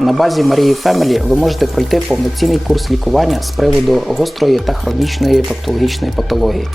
На базі Марії Фемелі ви можете пройти повноцінний курс лікування з приводу гострої та хронічної фактологічної патології.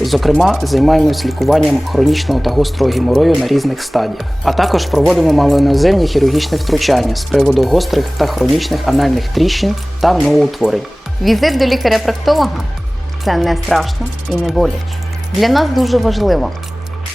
Зокрема, займаємось лікуванням хронічного та гострого геморою на різних стадіях, а також проводимо малоінвазивні хірургічні втручання з приводу гострих та хронічних анальних тріщин та новоутворень. Візит до лікаря-проктолога це не страшно і не боляче. Для нас дуже важливо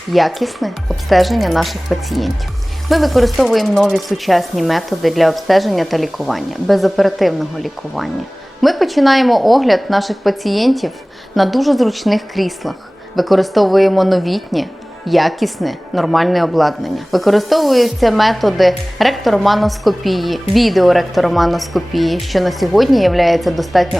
якісне обстеження наших пацієнтів. Ми використовуємо нові сучасні методи для обстеження та лікування, безоперативного лікування. Ми починаємо огляд наших пацієнтів на дуже зручних кріслах, використовуємо новітнє, якісне, нормальне обладнання. Використовуються методи ректорманоскопії, відеоректорманоскопії, що на сьогодні є достатньо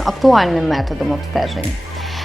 актуальним методом обстеження.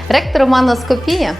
Ректорманоскопія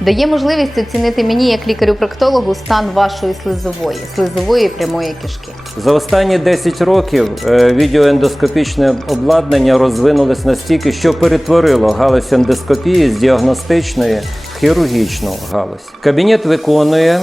дає можливість оцінити мені як лікарю-проктологу стан вашої слизової, слизової прямої кишки. За останні 10 років е, відеоендоскопічне обладнання розвинулось настільки, що перетворило галузь ендоскопії з діагностичної в хірургічну галузь. Кабінет виконує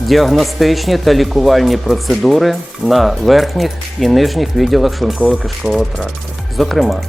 діагностичні та лікувальні процедури на верхніх і нижніх відділах шлунково-кишкового тракту. Зокрема,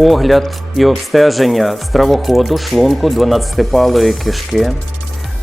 огляд і обстеження стравоходу, шлунку 12-палої кишки,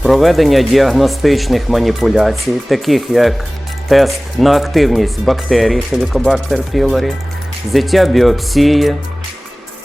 проведення діагностичних маніпуляцій, таких як тест на активність бактерій Helicobacter pylori, взяття біопсії.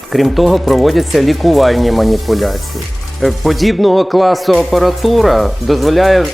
Крім того, проводяться лікувальні маніпуляції. Е, Подібного класу апаратура дозволяє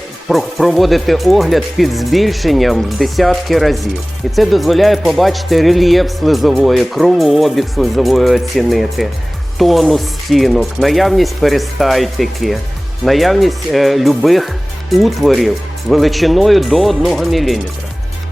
проводити огляд під збільшенням в десятки разів. І це дозволяє побачити рельєф слизової, кровообіг слизової оцінити, тонус стінок, наявність перистальтики, наявність е, любих утворів величиною до 1 мм.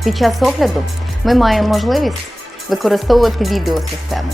Під час огляду ми маємо можливість використовувати відеосистему.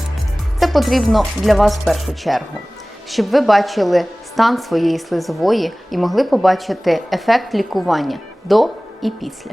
Це потрібно для вас в першу чергу, щоб ви бачили стан своєї слизової і могли побачити ефект лікування до і після.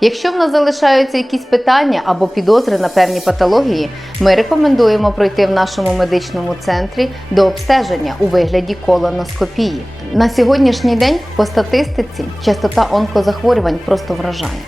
Якщо в нас залишаються якісь питання або підозри на певні патології, ми рекомендуємо пройти в нашому медичному центрі до обстеження у вигляді колоноскопії. На сьогоднішній день по статистиці частота онкозахворювань просто вражає.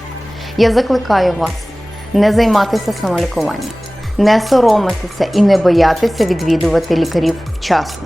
Я закликаю вас не займатися самолікуванням, не соромитися і не боятися відвідувати лікарів вчасно.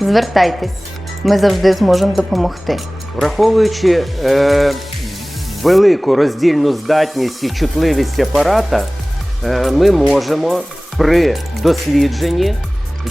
Звертайтесь, ми завжди зможемо допомогти. Враховуючи е, велику роздільну здатність і чутливість апарата, е, ми можемо при дослідженні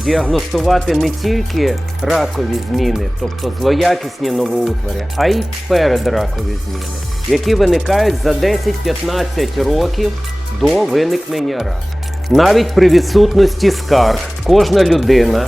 діагностувати не тільки ракові зміни, тобто злоякісні новоутвори, а й передракові зміни, які виникають за 10-15 років до виникнення раку. Навіть при відсутності скарг кожна людина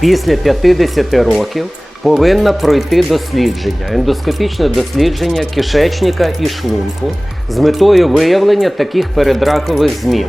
після 50 років повинна пройти дослідження, ендоскопічне дослідження кишечника і шлунку з метою виявлення таких передракових змін.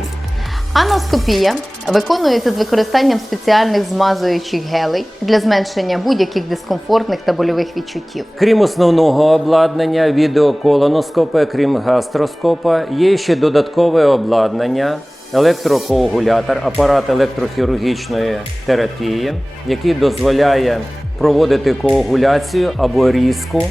Аноскопія виконується з використанням спеціальних змазуючих гелей для зменшення будь-яких дискомфортних та больових відчуттів. Крім основного обладнання, відеоколоноскопа, крім гастроскопа, є ще додаткове обладнання, електрокоагулятор, апарат електрохірургічної терапії, який дозволяє проводити коагуляцію або різку,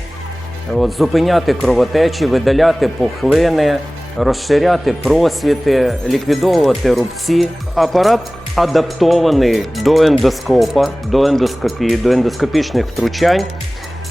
от, зупиняти кровотечі, видаляти пухлини, розширяти просвіти, ліквідовувати рубці. Апарат адаптований до ендоскопа, до ендоскопії, до ендоскопічних втручань.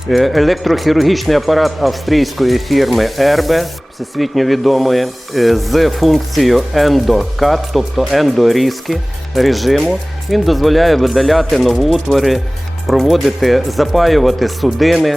Е, Електрохірургічний апарат австрійської фірми Erbe, всесвітньо відомої, е, з функцією ендокат, тобто ендорізки режиму. Він дозволяє видаляти новоутвори, проводити, запаювати судини.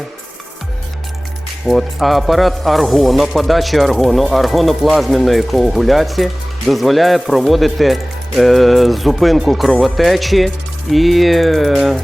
От. А апарат аргоно, подачі аргону, аргоноплазменної коагуляції дозволяє проводити е, зупинку кровотечі і е,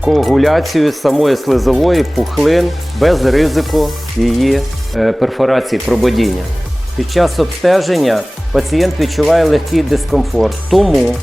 коагуляцію самої слизової пухлин без ризику її е, перфорації, прободіння. Під час обстеження пацієнт відчуває легкий дискомфорт. Тому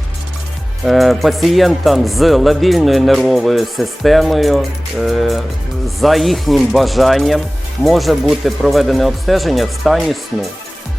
е, пацієнтам з лабільною нервовою системою е, за їхнім бажанням може бути проведене обстеження в стані сну.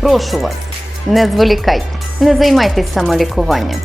Прошу вас, не зволікайте, не займайтесь самолікуванням,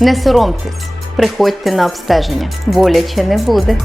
не соромтесь, приходьте на обстеження. Боляче не буде.